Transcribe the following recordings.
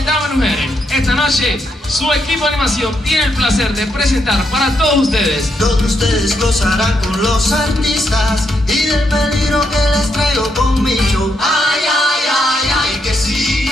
Damen und Herren. Esta noche, su equipo de animación tiene el placer de presentar para todos ustedes donde ustedes gozarán con los artistas y del peligro que les traigo con mi show. Ay, ay, ay, ay, que sí,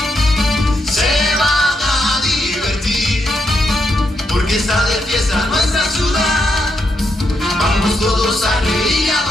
se van a divertir, porque está de fiesta nuestra ciudad. Vamos todos a reír y a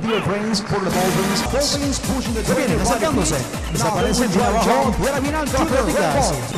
dear friends, for the Dolphins. Dolphins pushing the Se viene, acercándose. Desaparece abajo. Fuera bien alto.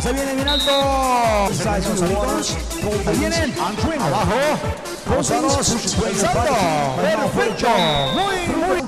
Se viene bien alto. Ahí vienen. Abajo. Dolphins, el. Perfecto. Muy, muy.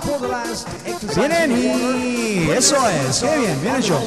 Vienen y eso es. Qué bien, bien hecho.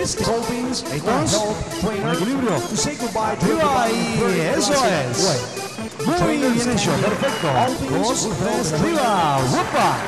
Estamos. En equilibrio. Arriba y eso es. Muy bien hecho, perfecto. Dos, tres, arriba. ¡Upa!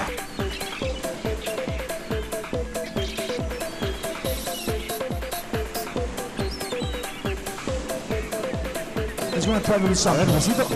Es una travel A ver, necesito.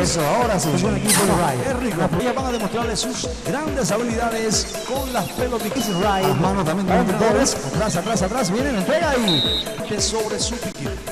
Eso, ahora sí. Es rico. Ellas van a demostrarle sus grandes habilidades con las pelotitas Ray. Las manos también. Atrás, atrás, atrás. Vienen, entrega ahí. De sobre su piquito.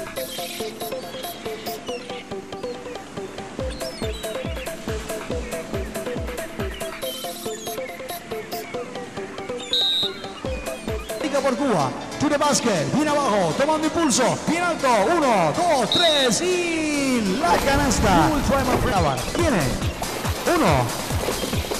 Basket. Bien abajo. Tomando impulso. Bien alto. Uno, dos, tres. Y la canasta. Viene. Uno.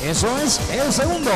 Eso es el segundo.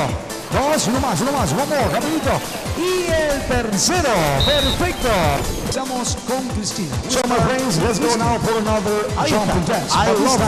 Dos. Uno más. Uno más. Vamos. Rapidito. Y el tercero. Perfecto. Estamos con Cristina. So my friends, let's go now for another jumping test. I love.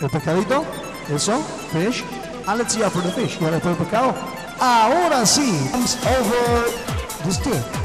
El pescadito. Eso. Fish. And let's see out for the fish. Ya después el pescado. Ahora sí. Comes over the stick.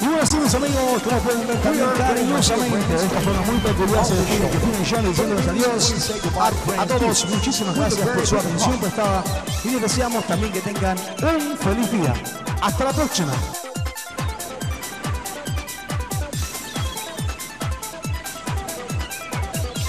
Y ahora sí, mis amigos, como pueden ver también cariñosamente, de esta forma muy peculiar, se detiene que tiene ya diciéndoles adiós a, a todos. Muchísimas gracias por su atención prestada y les deseamos también que tengan un feliz día. Hasta la próxima.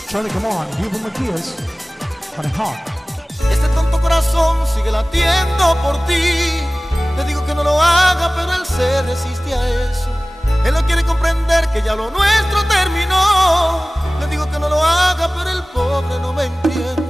Charlie, come on, give him a kiss on the heart. Este tonto corazón sigue latiendo por ti. Que no lo haga, pero él se resiste a eso. Él no quiere comprender que ya lo nuestro terminó. Le digo que no lo haga, pero el pobre no me entiende.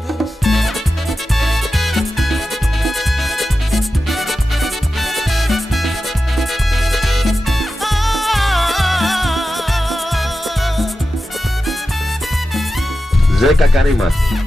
Rzeka Karymat.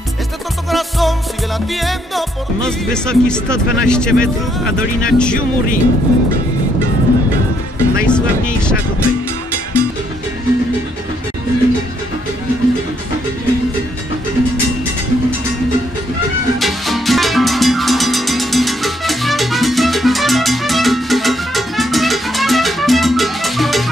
Most wysoki 112 metrów, a Dolina Dziumuri. Najsławniejsza tutaj.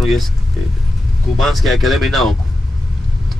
Kapitol po prostu jest e, Kubańskiej Akademii Nauk.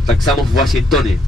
Tak samo w Waszyngtonie.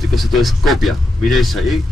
Tylko że to jest kopia mniejsza i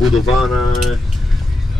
budowana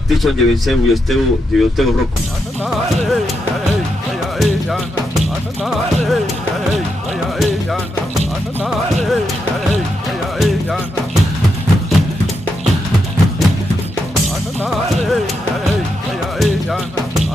w 1929 roku.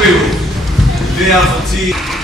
We ó for àfọ̀tí.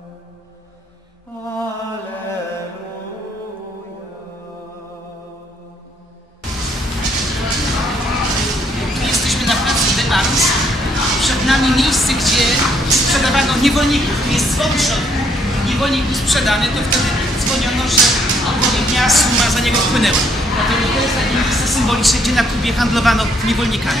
Maryneu. Natomiast to jest takie miejsce symboliczne, gdzie na Kubie handlowano niewolnikami.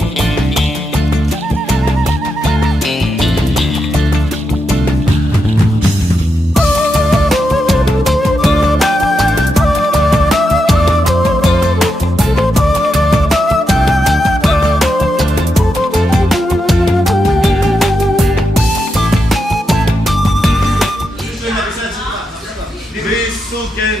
ryż, cukier,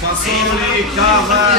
fasoli, kawa,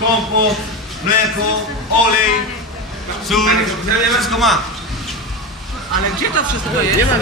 kompot, mleko, olej, cór, wszystko ma. Ale gdzie to wszystko jest? Nie ma.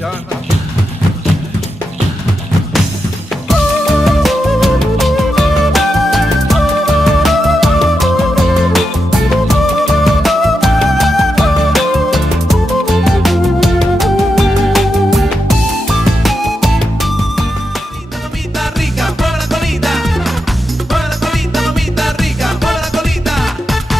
Jana,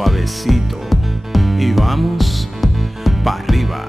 suavecito i vamos pa' arriba.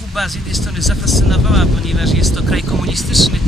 Kuba z jednej strony zafascynowała, ponieważ jest to kraj komunistyczny,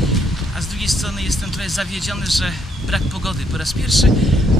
a z drugiej strony jestem trochę zawiedziony, że brak pogody. Po raz pierwszy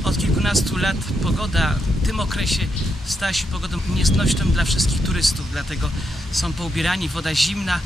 od kilkunastu lat pogoda w tym okresie stała się pogodą nieznośną dla wszystkich turystów, dlatego są poubierani, woda zimna,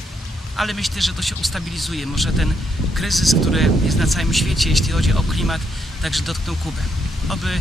ale myślę, że to się ustabilizuje. Może ten kryzys, który jest na całym świecie, jeśli chodzi o klimat, także dotknął Kubę. Oby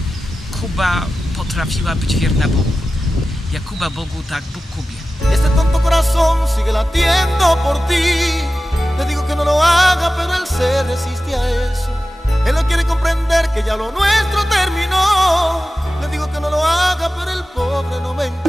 Kuba potrafiła być wierna Bogu. Jakuba Bogu, tak Bóg Este tonto corazón sigue latiendo por ti. Le digo que no lo haga, pero él se resiste a eso. Él no quiere comprender que ya lo nuestro terminó. Le digo que no lo haga, pero el pobre no me entiende.